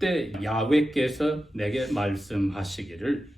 그때 야훼께서 내게 말씀하시기를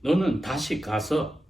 너는 다시 가서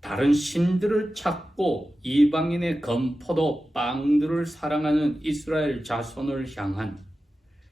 다른 신들을 찾고 이방인의 건포도 빵들을 사랑하는 이스라엘 자손을 향한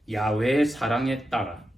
야훼의 사랑에 따라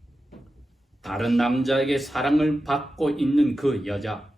다른 남자에게 사랑을 받고 있는 그 여자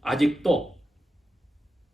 아직도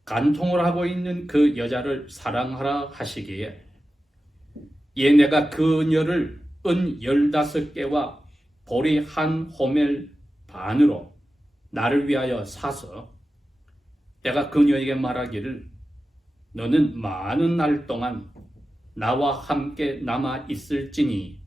간통을 하고 있는 그 여자를 사랑하라 하시기에 예 내가 그녀를 은 열다섯 개와 보리 한 호멜 반으로 나를 위하여 사서 내가 그녀에게 말하기를 너는 많은 날 동안 나와 함께 남아 있을지니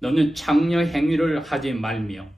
너는 창녀 행위를 하지 말며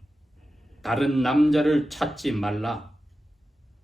다른 남자를 찾지 말라.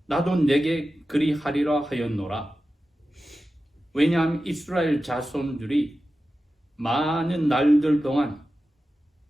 나도 내게 그리하리라 하였노라. 왜냐하면 이스라엘 자손들이 많은 날들 동안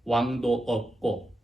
왕도 없고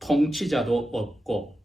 통치자도 없고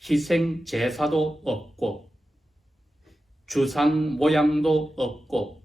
희생 제사도 없고 주상 모양도 없고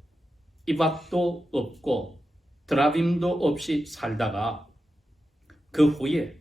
이박도 없고 드라빔도 없이 살다가 그 후에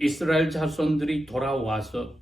이스라엘 자손들이 돌아와서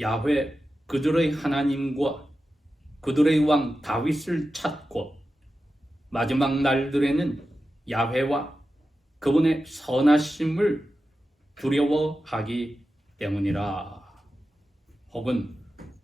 야훼 그들의 하나님과 그들의 왕 다윗을 찾고 마지막 날들에는 야훼와 그분의 선하심을 두려워하기 때문이라 혹은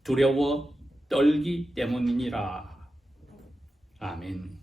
두려워 떨기 때문이니라 아멘.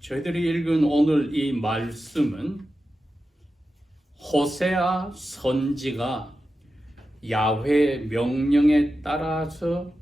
저희들이 읽은 오늘 이 말씀은 호세아 선지가 야훼 명령에 따라서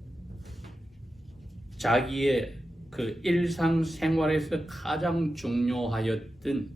자기의 그 일상생활에서 가장 중요하였던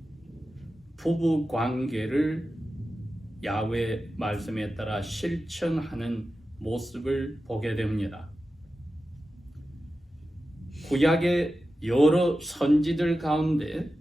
부부 관계를 야훼 말씀에 따라 실천하는 모습을 보게 됩니다. 구약의 여러 선지들 가운데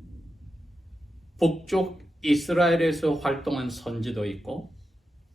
북쪽 이스라엘에서 활동한 선지도 있고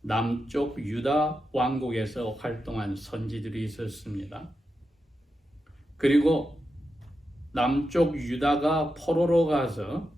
남쪽 유다 왕국에서 활동한 선지들이 있었습니다. 그리고 남쪽 유다가 포로로 가서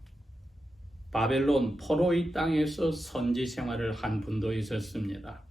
바벨론 포로의 땅에서 선지 생활을 한 분도 있었습니다.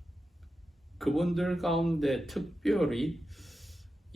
그분들 가운데 특별히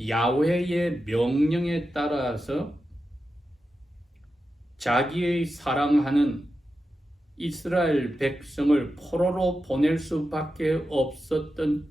야훼의 명령에 따라서 자기의 사랑하는 이스라엘 백성을 포로로 보낼 수밖에 없었던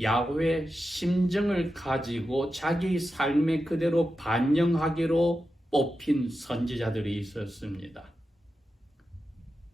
야훼의 심정을 가지고 자기 삶의 그대로 반영하기로 뽑힌 선지자들이 있었습니다.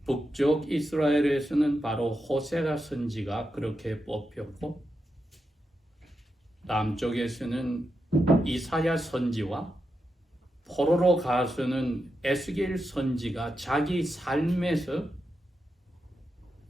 북쪽 이스라엘에서는 바로 호세가 선지가 그렇게 뽑혔고 남쪽에서는 이사야 선지와 포로로 가서는 에스겔 선지가 자기 삶에서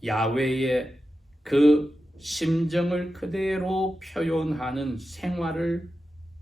야훼의 그 심정을 그대로 표현하는 생활을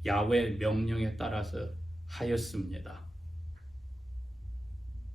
야훼 명령에 따라서 하였습니다.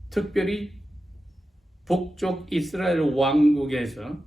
특별히 북쪽 이스라엘 왕국에서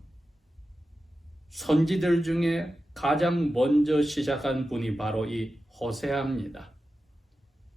선지들 중에 가장 먼저 시작한 분이 바로 이 호세아입니다.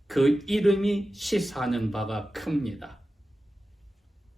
그 이름이 시사하는 바가 큽니다.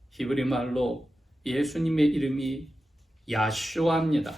히브리 말로 예수님의 이름이 야쇼아입니다.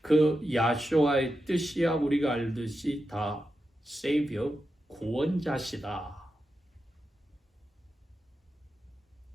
그 야쇼아의 뜻이야 우리가 알듯이 다 세이비어 구원자시다.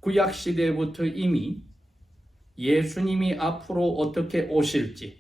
구약 시대부터 이미 예수님이 앞으로 어떻게 오실지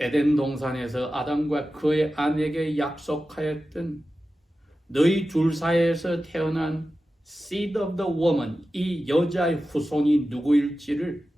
에덴 동산에서 아담과 그의 아내에게 약속하였던 너희 둘 사이에서 태어난 seed of the woman 이 여자의 후손이 누구일지를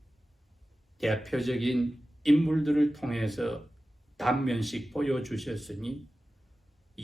대표적인 인물들을 통해서 단면씩 보여주셨으니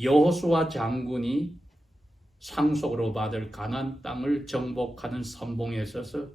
여호수아 장군이 상속으로 받을 가난 땅을 정복하는 선봉에 서서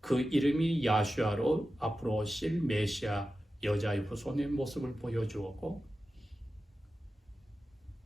그 이름이 야슈아로 앞으로 오실 메시아 여자의 후손의 모습을 보여주었고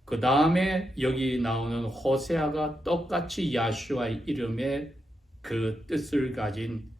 그 다음에 여기 나오는 호세아가 똑같이 야슈아의 이름의 그 뜻을 가진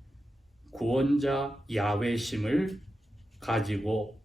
구원자 야외심을 가지고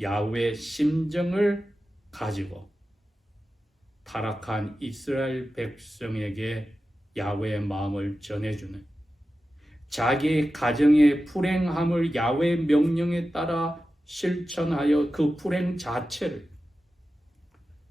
야외 심정을 가지고 타락한 이스라엘 백성에게 야외의 마음을 전해주는 자기 가정의 불행함을 야외 명령에 따라 실천하여 그 불행 자체를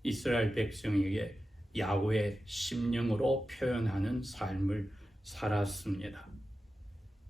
이스라엘 백성에게 야외 심령으로 표현하는 삶을 살았습니다.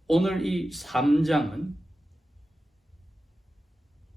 오늘 이 3장은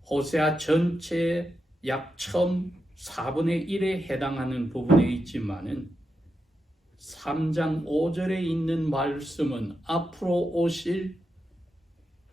호세아 전체의 약 처음 4분의 1에 해당하는 부분에 있지만은 3장 5절에 있는 말씀은 앞으로 오실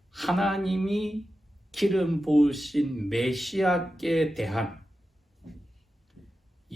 하나님이 기름 부으신 메시아께 대한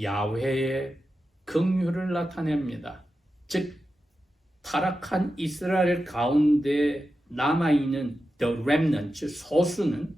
야훼의 긍휼을 나타냅니다. 즉 타락한 이스라엘 가운데 남아 있는 the remnant 소수는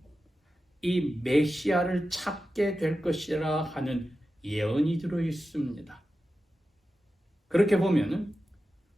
이 메시아를 찾게 될 것이라 하는 예언이 들어 있습니다. 그렇게 보면은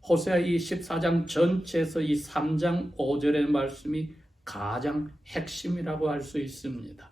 호세아 이 14장 전체에서 이 3장 5절의 말씀이 가장 핵심이라고 할 수 있습니다.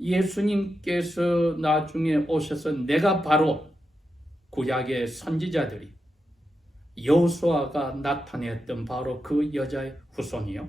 예수님께서 나중에 오셔서 내가 바로 구약의 선지자들이 여호수아가 나타냈던 바로 그 여자의 후손이요.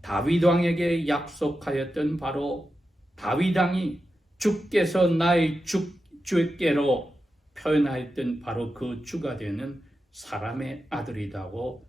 다윗 왕에게 약속하였던 바로 다윗 왕이 주께서 나의 주, 주께로 표현하였던 바로 그 주가 되는 사람의 아들이라고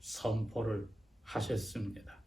선포를 하셨습니다.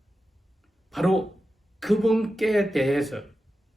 바로 그분께 대해서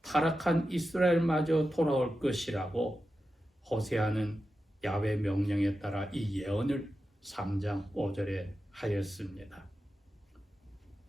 타락한 이스라엘마저 돌아올 것이라고 호세아는 야외 명령에 따라 이 예언을 3장 5절에 하였습니다.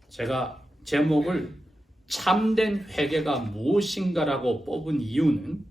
제가 제목을 참된 회개가 무엇인가라고 뽑은 이유는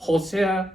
호세아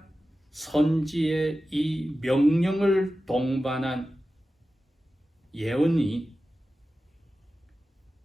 선지의 이 명령을 동반한 예언이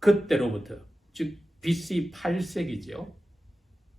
그때로부터 즉 BC 8세기죠.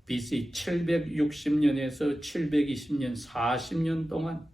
BC 760년에서 720년 40년 동안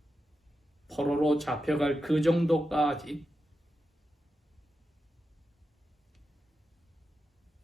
포로로 잡혀갈 그 정도까지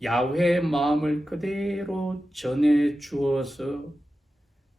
야훼의 마음을 그대로 전해 주어서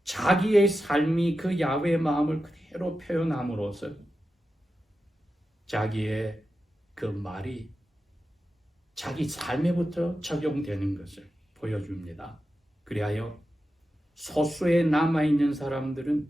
자기의 삶이 그 야훼의 마음을 그대로 표현함으로써 자기의 그 말이 자기 삶에부터 적용되는 것을 보여줍니다. 그리하여 소수에 남아있는 사람들은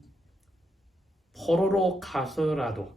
포로로 가서라도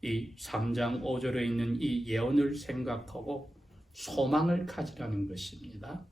이 3장 5절에 있는 이 예언을 생각하고 소망을 가지라는 것입니다.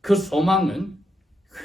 그 소망은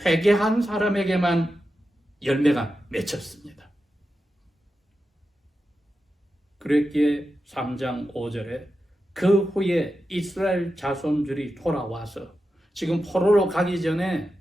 회개한 사람에게만 열매가 맺혔습니다. 그랬기에 3장 5절에 그 후에 이스라엘 자손들이 돌아와서 지금 포로로 가기 전에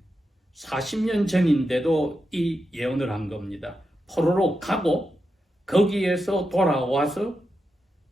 40년 전인데도 이 예언을 한 겁니다. 포로로 가고 거기에서 돌아와서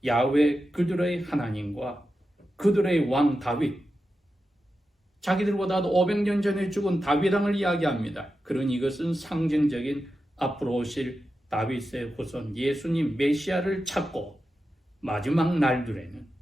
야외 그들의 하나님과 그들의 왕 다윗 자기들보다도 500년 전에 죽은 다윗 왕을 이야기합니다. 그러니 이것은 상징적인 앞으로 오실 다윗의 후손 예수님 메시아를 찾고 마지막 날들에는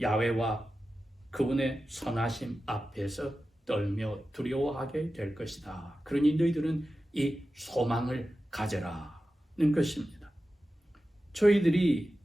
야외와 그분의 선하심 앞에서 떨며 두려워하게 될 것이다. 그러니 너희들은 이 소망을 가져라는 것입니다. 저희들이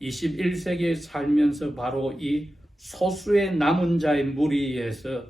21세기에 살면서 바로 이 소수의 남은 자의 무리에서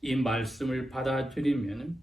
이 말씀을 받아들이면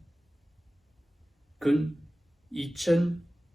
근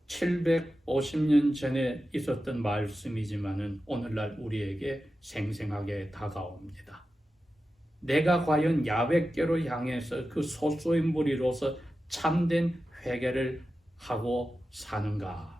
2750년 전에 있었던 말씀이지만은 오늘날 우리에게 생생하게 다가옵니다. 내가 과연 야외께로 향해서 그 소수의 무리로서 참된 회개를 하고 사는가?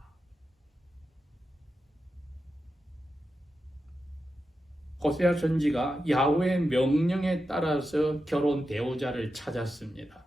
호세아 선지가 야훼의 명령에 따라서 결혼 배우자를 찾았습니다.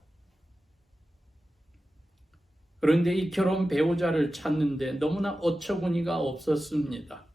그런데 이 결혼 배우자를 찾는데 너무나 어처구니가 없었습니다.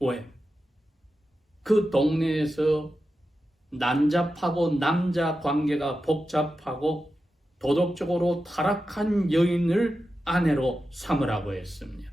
왜? 그 동네에서 난잡하고 남자 관계가 복잡하고 도덕적으로 타락한 여인을 아내로 삼으라고 했습니다.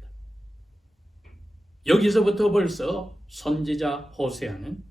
여기서부터 벌써 선지자 호세아는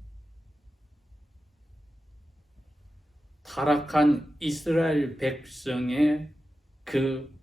타락한 이스라엘 백성의 그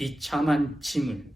비참한 짐을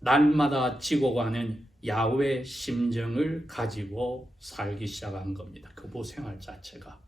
날마다 지고 가는 야외 심정을 가지고 살기 시작한 겁니다. 그보 생활 자체가.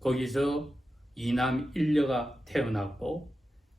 거기서 이남 일녀가 태어났고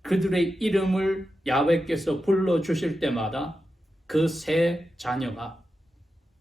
그들의 이름을 야외께서 불러 주실 때마다 그 세 자녀가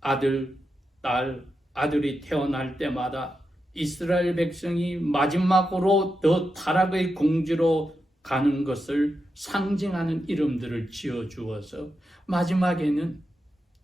아들, 딸, 아들이 태어날 때마다 이스라엘 백성이 마지막으로 더 타락의 궁지로 가는 것을 상징하는 이름들을 지어 주어서 마지막에는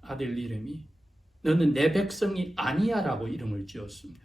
아들 이름이 너는 내 백성이 아니야라고 이름을 지었습니다.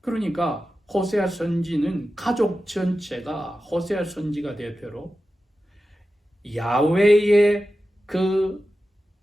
그러니까 호세아 선지는 가족 전체가 호세아 선지가 대표로 야외의 그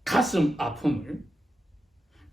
가슴 아픔을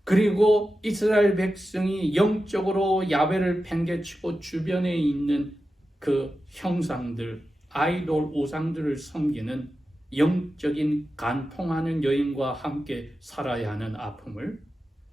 그리고 이스라엘 백성이 영적으로 야외를 팽개치고 주변에 있는 그 형상들, 아이돌 우상들을 섬기는 영적인 간통하는 여인과 함께 살아야 하는 아픔을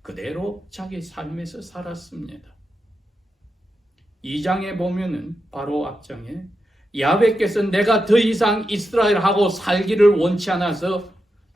그대로 자기 삶에서 살았습니다. 2장에 보면은 바로 앞장에 야베께서 내가 더 이상 이스라엘하고 살기를 원치 않아서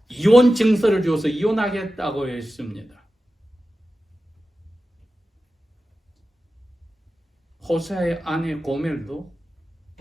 이혼 증서를 주어서 이혼하겠다고 했습니다. 호세의 아내 고멜도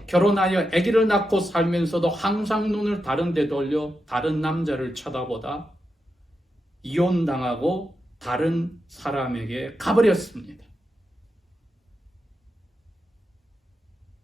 결혼하여 아기를 낳고 살면서도 항상 눈을 다른 데 돌려 다른 남자를 쳐다보다 이혼당하고 다른 사람에게 가버렸습니다.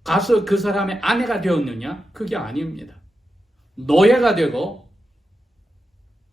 가서 그 사람의 아내가 되었느냐? 그게 아닙니다. 노예가 되고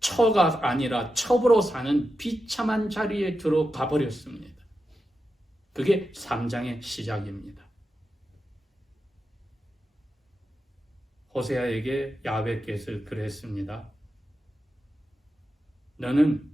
처가 아니라 첩으로 사는 비참한 자리에 들어가 버렸습니다. 그게 3장의 시작입니다. 호세아에게 야베께서 그랬습니다. 너는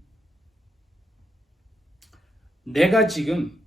내가 지금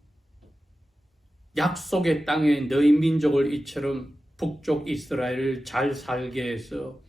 약속의 땅에 너희 민족을 이처럼 북쪽 이스라엘을 잘 살게 해서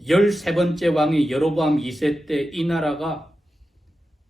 13번째 왕이 여로보암 2세 때 이 나라가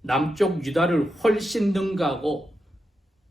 남쪽 유다를 훨씬 능가하고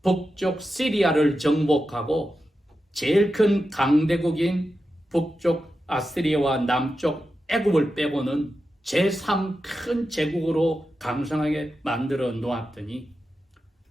북쪽 시리아를 정복하고 제일 큰 강대국인 북쪽 아스리아와 남쪽 애굽을 빼고는 제3 큰 제국으로 강성하게 만들어 놓았더니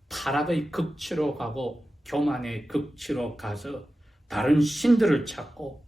타락의 극치로 가고 교만의 극치로 가서 다른 신들을 찾고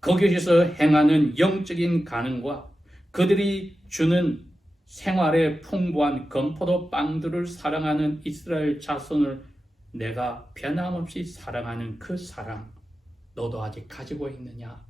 거기에서 행하는 영적인 가능과 그들이 주는 생활에 풍부한 건포도 빵들을 사랑하는 이스라엘 자손을 내가 변함없이 사랑하는 그 사랑 너도 아직 가지고 있느냐?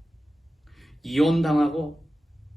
이혼당하고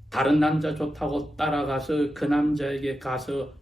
다른 남자 좋다고 따라가서 그 남자에게 가서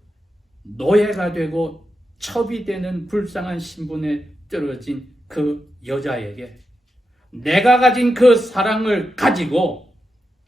노예가 되고 첩이 되는 불쌍한 신분에 떨어진 그 여자에게 내가 가진 그 사랑을 가지고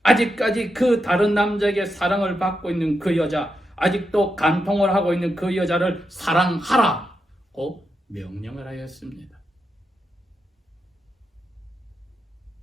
아직까지 그 다른 남자에게 사랑을 받고 있는 그 여자, 아직도 간통을 하고 있는 그 여자를 사랑하라고 명령을 하였습니다.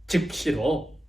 즉시로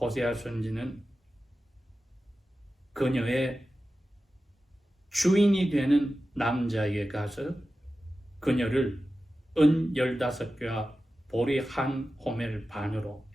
호세아 선지는 그녀의 주인이 되는 남자에게 가서 그녀를 은 열다섯 개와 보리 한 호멜 반으로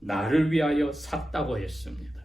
나를 위하여 샀다고 했습니다.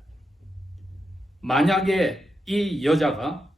만약에 이 여자가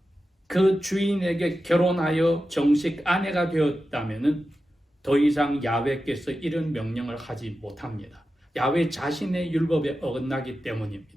그 주인에게 결혼하여 정식 아내가 되었다면 더 이상 야외께서 이런 명령을 하지 못합니다. 야외 자신의 율법에 어긋나기 때문입니다.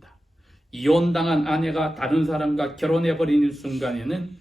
이혼당한 아내가 다른 사람과 결혼해 버리는 순간에는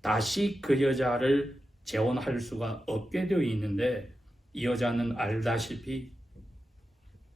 다시 그 여자를 재혼할 수가 없게 되어 있는데 이 여자는 알다시피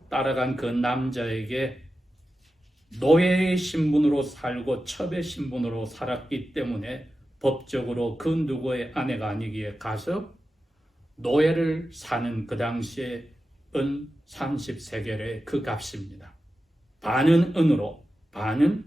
따라간 그 남자에게 노예의 신분으로 살고 첩의 신분으로 살았기 때문에 법적으로 그 누구의 아내가 아니기에 가서 노예를 사는 그 당시에 은 30세겔의 그 값입니다. 반은 은으로 반은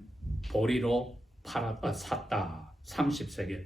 보리로 팔았다 샀다 30세겔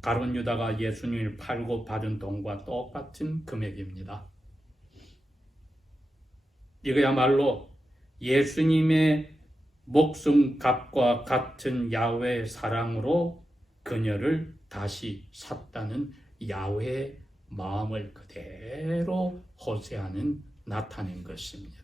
가론 유다가 예수님을 팔고 받은 돈과 똑같은 금액입니다. 이거야말로 예수님의 목숨 값과 같은 야훼의 사랑으로 그녀를 다시 샀다는 야훼의 마음을 그대로 호세아는 나타낸 것입니다.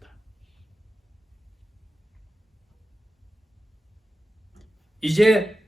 이제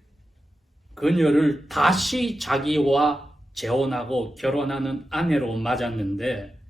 그녀를 다시 자기와 재혼하고 결혼하는 아내로 맞았는데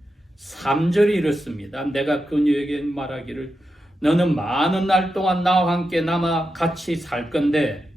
3절이 이렇습니다. 내가 그녀에게 말하기를 너는 많은 날 동안 나와 함께 남아 같이 살 건데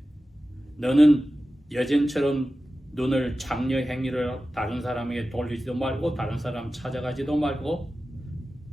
너는 여전처럼 눈을 장녀 행위를 다른 사람에게 돌리지도 말고 다른 사람 찾아가지도 말고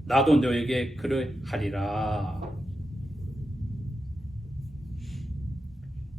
나도 너에게 그러하리라.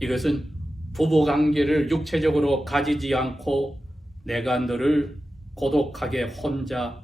이것은 부부 관계를 육체적으로 가지지 않고 내가 너를 고독하게 혼자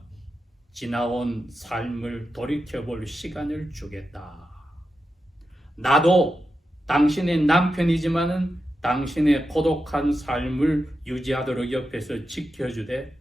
지나온 삶을 돌이켜볼 시간을 주겠다. 나도 당신의 남편이지만은 당신의 고독한 삶을 유지하도록 옆에서 지켜주되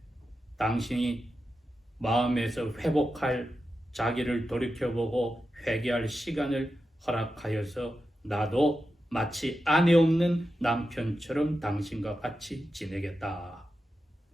당신이 마음에서 회복할 자기를 돌이켜보고 회개할 시간을 허락하여서 나도 마치 아내 없는 남편처럼 당신과 같이 지내겠다.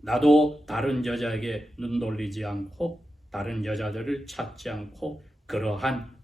나도 다른 여자에게 눈 돌리지 않고 다른 여자들을 찾지 않고 그러한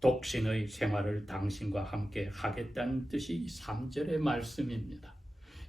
독신의 생활을 당신과 함께 하겠다는 뜻이 3절의 말씀입니다.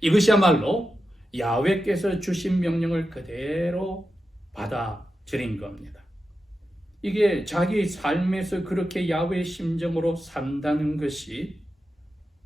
이것이야말로 야훼께서 주신 명령을 그대로 받아들인 겁니다. 이게 자기 삶에서 그렇게 야훼 심정으로 산다는 것이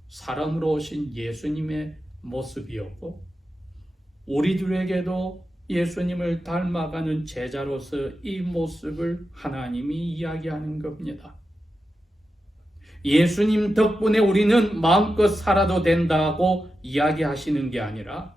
사람으로 오신 예수님의 모습이었고 우리들에게도 예수님을 닮아가는 제자로서 이 모습을 하나님이 이야기하는 겁니다. 예수님 덕분에 우리는 마음껏 살아도 된다고 이야기하시는 게 아니라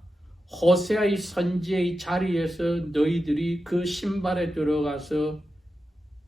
호세아의 선지의 자리에서 너희들이 그 신발에 들어가서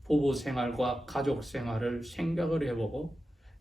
부부 생활과 가족 생활을 생각을 해보고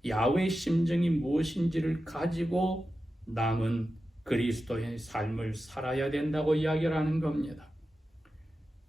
야외 심정이 무엇인지를 가지고 남은 그리스도의 삶을 살아야 된다고 이야기를 하는 겁니다.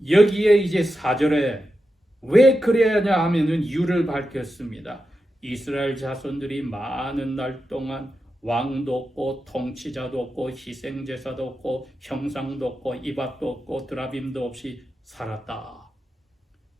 여기에 이제 4절에 왜 그래야 하냐 하면은 이유를 밝혔습니다. 이스라엘 자손들이 많은 날 동안 왕도 없고 통치자도 없고 희생제사도 없고 형상도 없고 이밭도 없고 드라빔도 없이 살았다.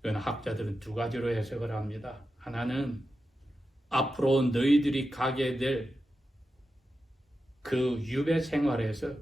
그건 학자들은 두 가지로 해석을 합니다. 하나는 앞으로 너희들이 가게 될 그 유배 생활에서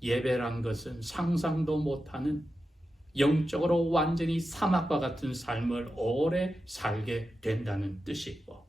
예배란 것은 상상도 못하는 영적으로 완전히 사막과 같은 삶을 오래 살게 된다는 뜻이고.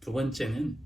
두 번째는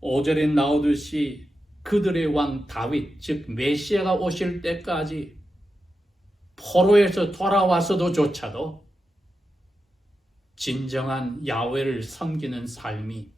5절에 나오듯이 그들의 왕 다윗 즉 메시아가 오실 때까지 포로에서 돌아와서도 조차도 진정한 야훼를 섬기는 삶이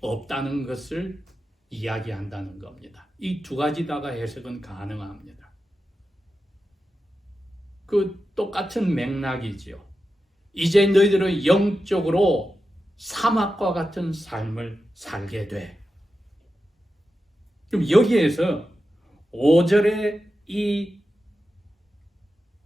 없다는 것을 이야기한다는 겁니다. 이 두 가지 다가 해석은 가능합니다. 그 똑같은 맥락이지요. 이제 너희들은 영적으로 사막과 같은 삶을 살게 돼. 그럼 여기에서 5절에 이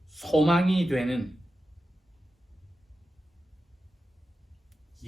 소망이 되는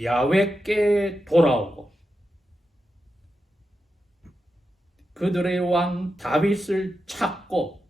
야외께 돌아오고 그들의 왕 다윗을 찾고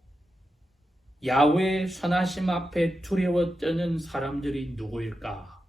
야외 선하심 앞에 두려워 떠는 사람들이 누구일까?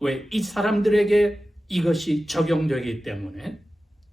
왜 이 사람들에게 이것이 적용되기 때문에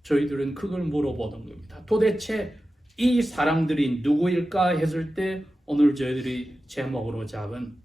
저희들은 그걸 물어보는 겁니다. 도대체 이 사람들이 누구일까 했을 때 오늘 저희들이 제목으로 잡은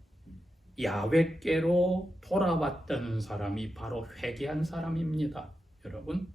야외께로 돌아왔다는 사람이 바로 회개한 사람입니다. 여러분,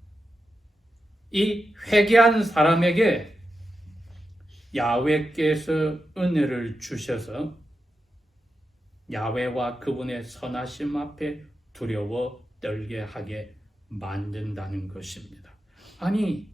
이 회개한 사람에게 야외께서 은혜를 주셔서 야외와 그분의 선하심 앞에 두려워 떨게 하게 만든다는 것입니다. 아니,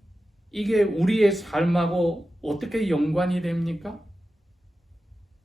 이게 우리의 삶하고 어떻게 연관이 됩니까?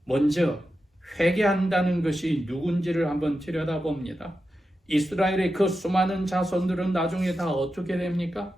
먼저 회개한다는 것이 누군지를 한번 들여다봅니다. 이스라엘의 그 수많은 자손들은 나중에 다 어떻게 됩니까?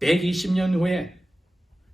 120년 후에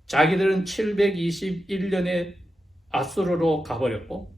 자기들은 721년에 아수르로 가버렸고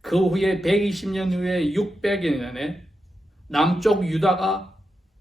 그 후에 120년 후에 600년에 남쪽 유다가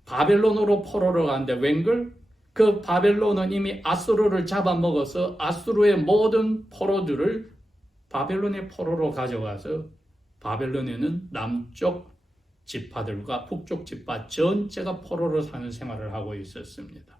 바벨론으로 포로로 가는데 웬걸? 그 바벨론은 이미 아수르를 잡아먹어서 아수르의 모든 포로들을 바벨론의 포로로 가져가서 바벨론에는 남쪽 지파들과 북쪽 지파 전체가 포로로 사는 생활을 하고 있었습니다.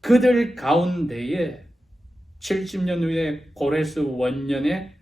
그들 가운데에 70년 후에 고레스 원년에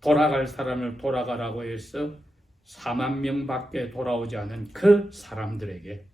돌아갈 사람을 돌아가라고 해서 4만 명 밖에 돌아오지 않은 그 사람들에게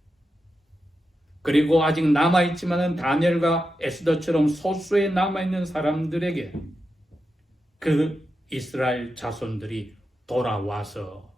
그리고 아직 남아있지만은 다니엘과 에스더처럼 소수에 남아있는 사람들에게 그 이스라엘 자손들이 돌아와서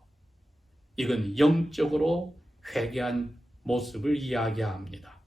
이건 영적으로 회개한 모습을 이야기합니다.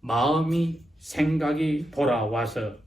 마음이 생각이 돌아와서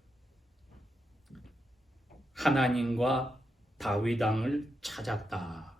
하나님과 다윗 왕을 찾았다.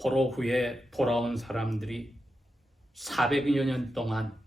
포로 후에 돌아온 사람들이 400여 년 동안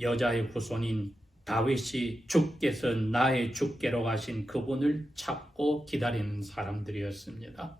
여자의 후손인 다윗이 주께서 나의 주께로 가신 그분을 찾고 기다리는 사람들이었습니다.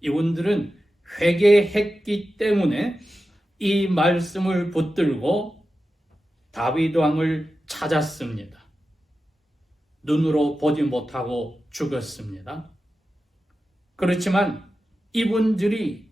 이분들은 회개했기 때문에 이 말씀을 붙들고 다윗 왕을 찾았습니다. 눈으로 보지 못하고 죽었습니다. 그렇지만 이분들이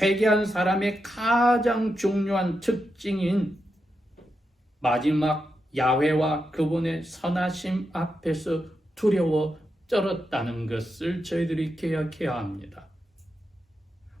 회개한 사람의 가장 중요한 특징인 마지막 야훼와 그분의 선하심 앞에서 두려워 떨었다는 것을 저희들이 기억해야 합니다.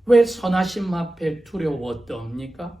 왜 선하심 앞에 두려워 떱니까?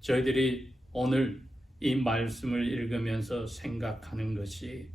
저희들이 오늘 이 말씀을 읽으면서 생각하는 것이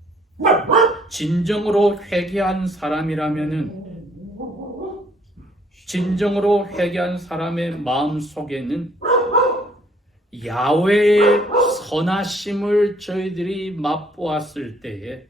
진정으로 회개한 사람이라면은 진정으로 회개한 사람의 마음 속에는 야외의 선하심을 저희들이 맛보았을 때에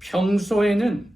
평소에는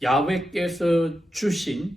야외께서 주신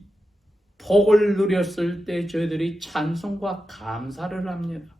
복을 누렸을 때 저희들이 찬송과 감사를 합니다.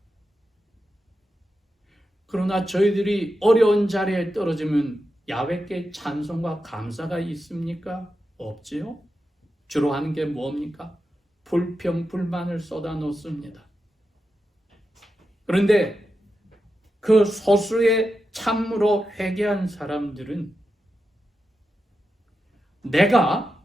그러나 저희들이 어려운 자리에 떨어지면 야외께 찬송과 감사가 있습니까? 없지요? 주로 하는 게 뭡니까? 불평, 불만을 쏟아 놓습니다. 그런데 그 소수의 참으로 회개한 사람들은 내가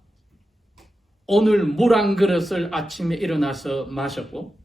오늘 물 한 그릇을 아침에 일어나서 마셨고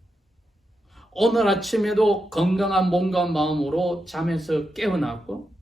오늘 아침에도 건강한 몸과 마음으로 잠에서 깨어났고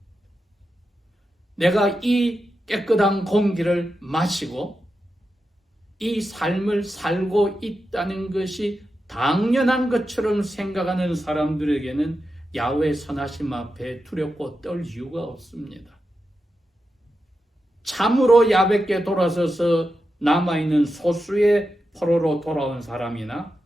내가 이 깨끗한 공기를 마시고 이 삶을 살고 있다는 것이 당연한 것처럼 생각하는 사람들에게는 야외 선하심 앞에 두렵고 떨 이유가 없습니다. 참으로 야외께 돌아서서 남아있는 소수의 포로로 돌아온 사람이나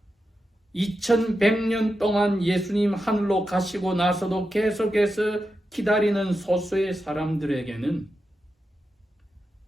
2100년 동안 예수님 하늘로 가시고 나서도 계속해서 기다리는 소수의 사람들에게는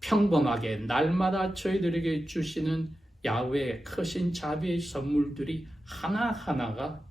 평범하게 날마다 저희들에게 주시는 야외의 크신 자비의 선물들이 하나하나가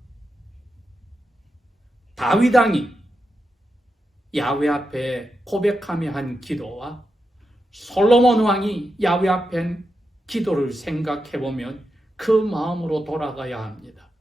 다윗왕이 야외 앞에 고백하며 한 기도와 솔로몬 왕이 야외 앞에 한 기도를 생각해 보면 그 마음으로 돌아가야 합니다.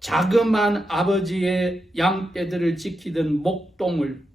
자그만 아버지의 양떼들을 지키던 목동을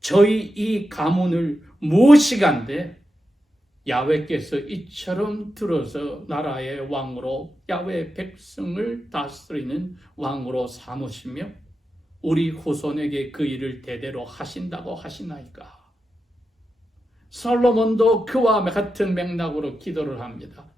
저희 이 가문을 무엇이간데 야외께서 이처럼 들어서 나라의 왕으로 야외 백성을 다스리는 왕으로 삼으시며 우리 후손에게 그 일을 대대로 하신다고 하시나이까. 솔로몬도 그와 같은 맥락으로 기도를 합니다.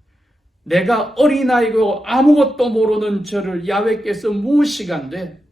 내가 어린아이고 아무것도 모르는 저를 야외께서 무엇이간데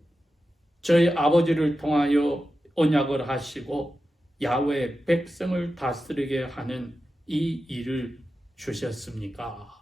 저희 아버지를 통하여 언약을 하시고 야외 백성을 다스리게 하는 이 일을 주셨습니까?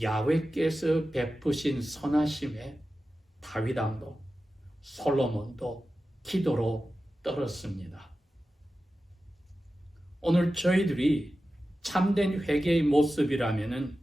야외께서 베푸신 선하심에 다윗왕도 솔로몬도 기도로 떨었습니다. 오늘 저희들이 참된 회개의 모습이라면은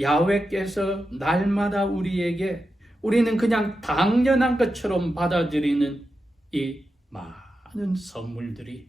야훼께서 날마다 우리에게 우리는 그냥 당연한 것처럼 받아들이는 이 많은 선물들이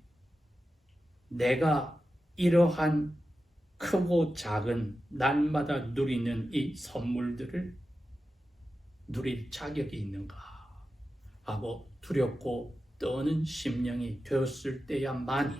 내가 이러한 크고 작은 날마다 누리는 이 선물들을 누릴 자격이 있는가 하고 두렵고 떠는 심령이 되었을 때야만이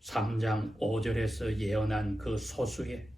3장 5절에서 예언한 그 소수의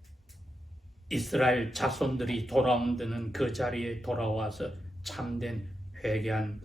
이스라엘 자손들이 돌아온다는 그 자리에 돌아와서 참된 회개한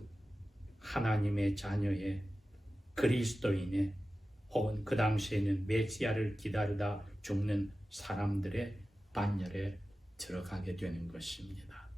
하나님의 자녀의 그리스도인의 혹은 그 당시에는 메시아를 기다리다 죽는 사람들의 반열에 들어가게 되는 것입니다.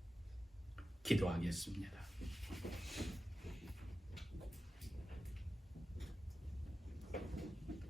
기도하겠습니다.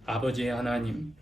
아버지 하나님,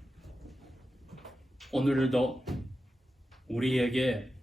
오늘도 우리에게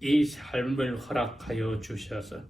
이 삶을 허락하여 주셔서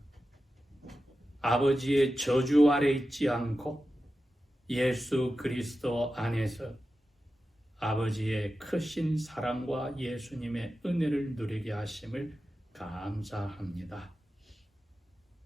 아버지의 저주 아래 있지 않고 예수 그리스도 안에서 아버지의 크신 사랑과 예수님의 은혜를 누리게 하심을 감사합니다.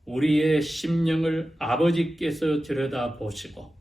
우리의 심령을 아버지께서 들여다보시고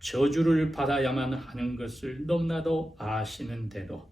저주를 받아야만 하는 것을 너무나도 아시는데도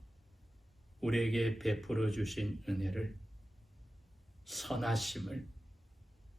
우리에게 베풀어 주신 은혜를 선하심을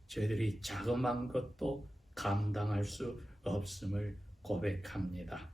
저희들이 자그만 것도 감당할 수 없음을 고백합니다.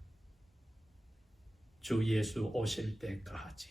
주 예수 오실 때까지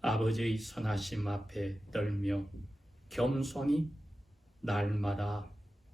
아버지의 선하심 앞에 떨며 겸손히 날마다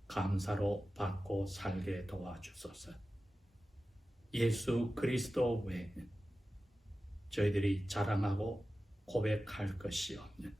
감사로 받고 살게 도와주소서. 예수 그리스도 외에는 저희들이 자랑하고 고백할 것이 없는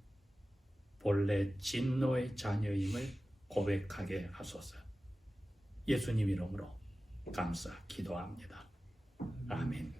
본래 진노의 자녀임을 고백하게 하소서. 예수님 이름으로 감사 기도합니다. 아멘.